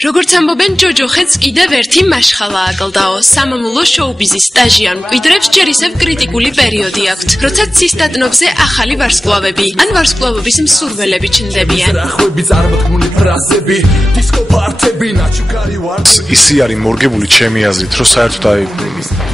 როგორც ამბობენ ჯოჯო ხეთს კიდევ ერთი მაშხალა აკლდაო. სამამულო შოუ-ბიზის სტაჟიან მკვიდრებს ჯერ ისევ კრიტიკული პერიოდი აქვთ როცა ცისტატნობზე ახალი ვარსკვლავები ან ვარსკვლავობის მსურველები ჩნდებიან. ხვები წარმოთქმული ფრაზები დისკო პარტები ნაჩუქარი ვარ ისი არის მორგებული ჩემი აზრით რომ საერთოდ აი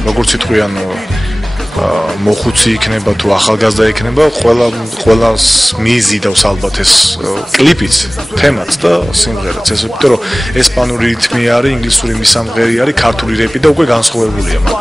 როგორც იტყვიან მოხუცი იქნება თუ ახალგაზრდა იქნება, ყველა ყველას მიიზიდავს ალბათ ეს კლიპიც, თემაც და სიმღერაც. ეს იმიტომ რომ ესპანური რითმი არის, ინგლისური მისამღერი არის, ქართული რეპი და უკვე განსხვავებულია მაგ.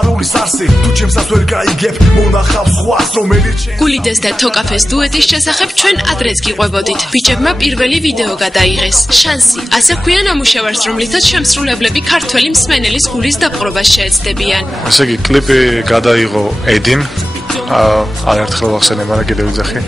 თუ ჩემსაც ვერ გაიგებ, მონახავს ხვას რომელიც გულიდეს და თოკაფეს დუეტის შესახებ ჩვენ ადრეს გიყვებოდით. ბიჭებმა პირველი ვიდეო გადაიღეს. შანსი, ასე ქვიან ამუშავარს, რომლითაც შემსრულებლები ქართველი მსმენელის გულის დაპყრობას შეეცდებიან. ესე იგი, კლიპი გადაიღო ედიმ არ ერთხელ ვახსენებ, მაგრამ კიდევ ვიძახი.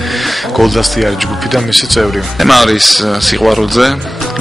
გოლდასტი არის ჯგუფი და მისი წევრი. ემა არის სიყვარულზე,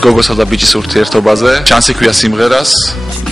გოგოსა და ბიჭის ურთიერთობაზე, ჩანსი ქვია სიმღერას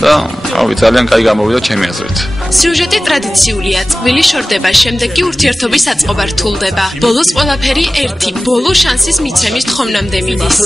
და რავი, ძალიან კაი გამოვიდა ჩემი აზრით. სიუჟეტი ტრადიციულია, წვილი შორდება, შემდეგ კი ურთიერთობის აწყობა რთულდება. ბოლოს ყველაფერი ერთი, ბოლო შანსის მიცემის თხოვნამდე მიდის.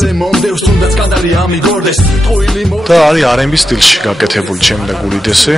და არის R&B სტილში გაკეთებული ჩემი და გულიდესი.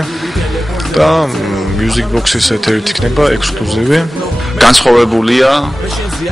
და music box-ის ერთ-ერთი იქნება ექსკლუზივი. განსხვავებულია,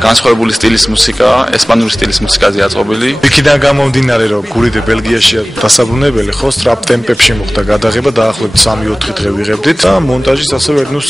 განსხვავებული სტილის მუსიკა, ესპანური სტილის მუსიკაზე აწყობილი. იქიდან გამომდინარე, რომ გურიდე ბელგიაშია დასაბრუნებელი, ხო, strap temp-ებში მოხდა გადაღება, დაახლოებით 3-4 დღე ვიღებდით და მონტაჟის ასევე ნუ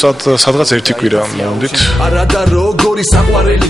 სადღაც ერთი კვირა მოვდით.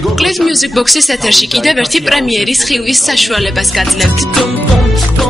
გოგო. Please music box-ის ეთერში კიდევ ერთი პრემიერის ხილვის საშუალებას გაძლევთ.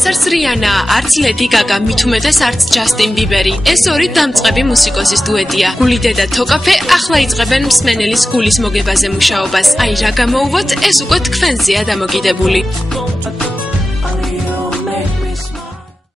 ეს არის რიანა, არც ლედი გაგა, უმეტეს არც ჯასტინ ბიბერი. ეს ორი დამწყები მუსიკოსის დუეტია. გულიდე და თოკაფე ახლა იწყებენ მსმენელის გულის მოგებაზე მუშაობას. აი რა გამოუვოთ, ეს უკვე თქვენზეა დამოკიდებული.